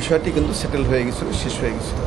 বিষয়টি কিন্তু সেটেল হয়ে গেছিল, শেষ হয়ে গেছিল।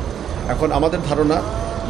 এখন আমাদের ধারণা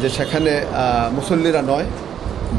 যে সেখানে মুসল্লিরা নয়,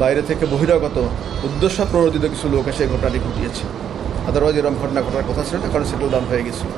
বাইরে থেকে বহিরাগত উদ্দেশ্য প্রণোদিত কিছু লোক এসে ঘটনাটি ঘটিয়েছে। আদারওয়াইজ এরকম ঘটনা ঘটার কথা ছিল না, কারণ সেটেল ডাউন হয়ে গেছিল।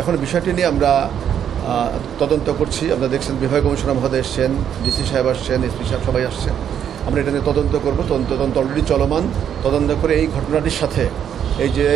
এখন বিষয়টি নিয়ে আমরা তদন্ত করছি। আপনারা দেখছেন বিভাগ কমিশনার মহোদয় এসছেন, ডিসি সাহেব আসছেন, এসপি সাহেব সবাই আসছেন আমরা এটা নিয়ে তদন্ত করব। তদন্ত তদন্ত অলরেডি চলমান। তদন্ত করে এই ঘটনাটির সাথে এই যে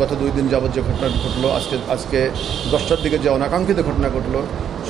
গত দুই দিন যাবৎ যে ঘটনা ঘটলো, আজকে আজকে দশটার দিকে যে অনাকাঙ্ক্ষিত ঘটনা ঘটলো,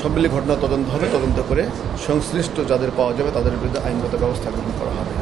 সব মিলিয়ে ঘটনা তদন্ত হবে, তদন্ত করে সংশ্লিষ্ট যাদের পাওয়া যাবে তাদের বিরুদ্ধে আইনগত ব্যবস্থা গ্রহণ করা হবে।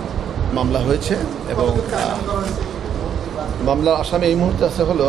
মামলা হয়েছে এবং মামলার আসামি এই মুহূর্তে আছে হলো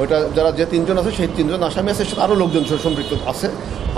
ওইটা যারা যে তিনজন আছে, সেই তিনজন আসামি আছে আরও লোকজন সম্পৃক্ত আছে।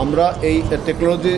আমরা এই টেকনোলজি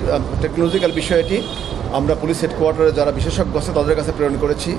টেকনোলজিক্যাল বিষয়টি আমরা পুলিশ হেডকোয়ার্টারে যারা বিশেষজ্ঞ আছে, তাদের কাছে প্রেরণ করেছি।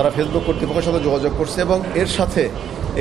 তারা ফেসবুক কর্তৃপক্ষের সাথে যোগাযোগ করছে এবং এর সাথে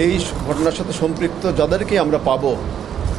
এই ঘটনার সাথে সম্পৃক্ত যাদেরকে আমরা পাব,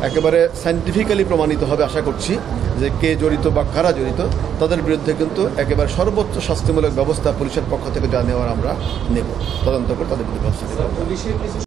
একেবারে সাইন্টিফিক্যালি প্রমাণিত হবে আশা করছি যে কে জড়িত বা কারা জড়িত, তাদের বিরুদ্ধে কিন্তু একেবারে সর্বোচ্চ শাস্তিমূলক ব্যবস্থা পুলিশের পক্ষ থেকে যা নেওয়ার আমরা নেব। তদন্ত করে তাদের বিরুদ্ধে ব্যবস্থা